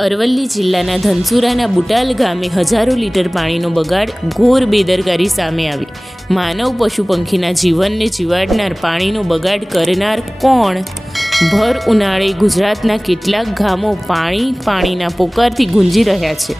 અરવલ્લી જિલ્લાના ધનસુરાના બુટાલ ગામે હજારો લીટર પાણીનો બગાડ ઘોર બેદરકારી સામે આવી. માનવ પશુ પંખીના જીવનને જીવાડનાર પાણીનો બગાડ કરનાર કોણ? ભર ઉનાળે ગુજરાતના કેટલાક ગામો પાણી પાણીના પોકારથી ગુંજી રહ્યા છે.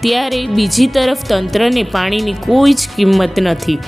ત્યારે બીજી તરફ તંત્રને પાણીની કોઈ જ કિંમત નથી.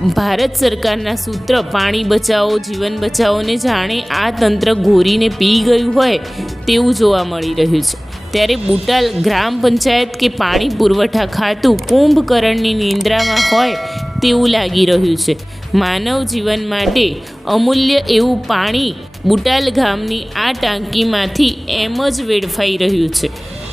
ભારત સરકારના સૂત્ર, પાણી બચાવો, જીવન બચાવોને જાણે આ તંત્ર ઘોરીને પી ગયું હોય તેવું જોવા મળી રહ્યું છે. ત્યારે બુટાલ ગ્રામ પંચાયત કે પાણી પુરવઠા ખાતું કુંભકરણની નિંદ્રામાં હોય તેવું લાગી રહ્યું છે. માનવ જીવન માટે અમૂલ્ય એવું પાણી બુટાલ ગામની આ ટાંકીમાંથી એમ જ વેડફાઈ રહ્યું છે.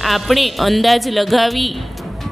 આપણે અંદાજ લગાવી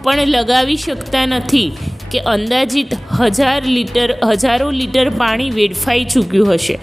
પણ લગાવી શકતા નથી. કે અંદાજિત હજાર લીટર, હજારો લીટર પાણી વેડફાઈ ચૂક્યું હશે.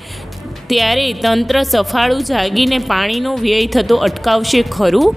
ત્યારે તંત્ર સફાળું જાગીને પાણીનો વ્યય થતો અટકાવશે ખરું?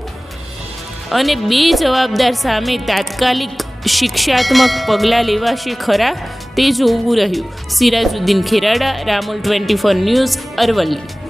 અને બે જવાબદાર સામે તાત્કાલિક શિક્ષાત્મક પગલાં લેવાશે ખરા? તે જોવું રહ્યું. Sirajuddin Kherada, Ramol twenty four news, Aravalli.